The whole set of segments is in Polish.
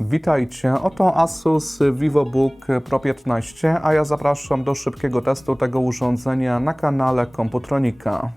Witajcie, oto Asus VivoBook Pro 15, a ja zapraszam do szybkiego testu tego urządzenia na kanale Komputronika.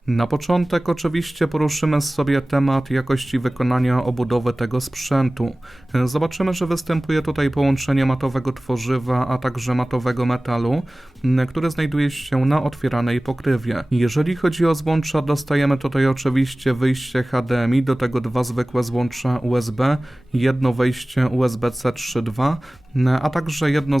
Na początek oczywiście poruszymy sobie temat jakości wykonania obudowy tego sprzętu. Zobaczymy, że występuje tutaj połączenie matowego tworzywa, a także matowego metalu, m, który znajduje się na otwieranej pokrywie. Jeżeli chodzi o złącza, dostajemy tutaj oczywiście wyjście HDMI, do tego dwa zwykłe złącza USB, jedno wejście USB-C 3.2, m, a także jedno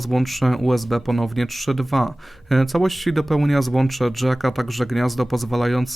złącze USB ponownie 3.2. E, Całości dopełnia złącze jack, a także gniazdo pozwalające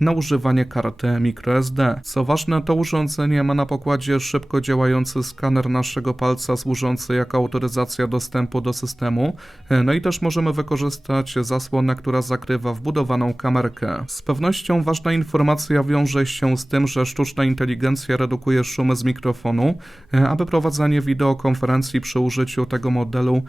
na używanie karty microSD. Co ważne, to urządzenie ma na pokładzie szybko działający skaner naszego palca służący jako autoryzacja dostępu do systemu. No i też możemy wykorzystać zasłonę, która zakrywa wbudowaną kamerkę. Z pewnością ważna informacja wiąże się z tym, że sztuczna inteligencja redukuje szumy z mikrofonu, aby prowadzenie wideokonferencji przy użyciu tego modelu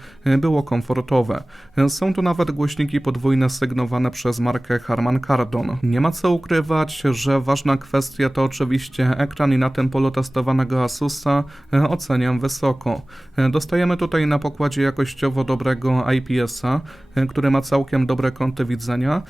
było komfortowe. Są tu nawet głośniki podwójne sygnowane przez markę Harman Kardon. Nie ma co ukrywać, że ważna kwestia to oczywiście ekran i na tym polu testowanego Asusa e, oceniam wysoko. E, Dostajemy tutaj na pokładzie jakościowo dobrego IPS-a, e, który ma całkiem dobre kąty widzenia,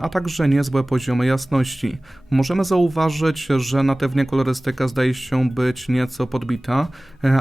a także niezłe poziomy jasności. Możemy zauważyć, że natywnie kolorystyka zdaje się być nieco podbita,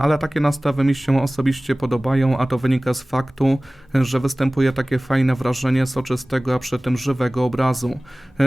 ale takie nastawy mi się osobiście podobają, a to wynika z faktu, że występuje takie fajne wrażenie soczystego, a przy tym żywego obrazu.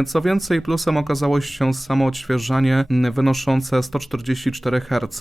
Co więcej, plusem okazało się samo odświeżanie wynoszące 144 Hz,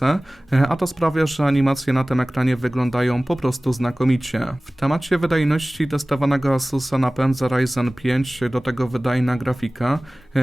a to sprawia, że animacje na tym ekranie wyglądają po prostu znakomicie. W temacie wydajności testowanego Asusa napędza Ryzen 5 do tego wydajna grafika,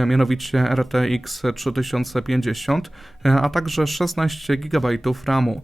mianowicie RTX 3050, e, a także 16 GB RAMu.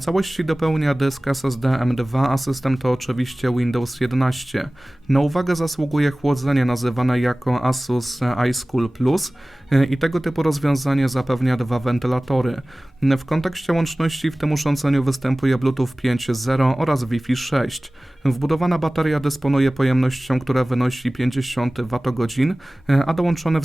Całości dopełnia dysk SSD M2, a system to oczywiście Windows 11. Na uwagę zasługuje chłodzenie nazywane jako Asus iSchool Plus e, i tego typu rozwiązanie zapewnia dwa wentylatory. W kontekście łączności w tym urządzeniu występuje Bluetooth 5.0 oraz Wi-Fi 6. Wbudowana bateria dysponuje pojemnością, która wynosi 50 Wh, e, a dołączony w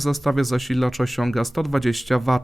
zestawie zasilacz osiąga 120 W.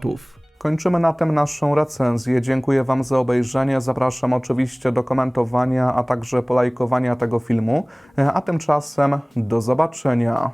Kończymy na tym naszą recenzję. Dziękuję Wam za obejrzenie. Zapraszam oczywiście do komentowania, a także polajkowania tego filmu. E, A tymczasem do zobaczenia.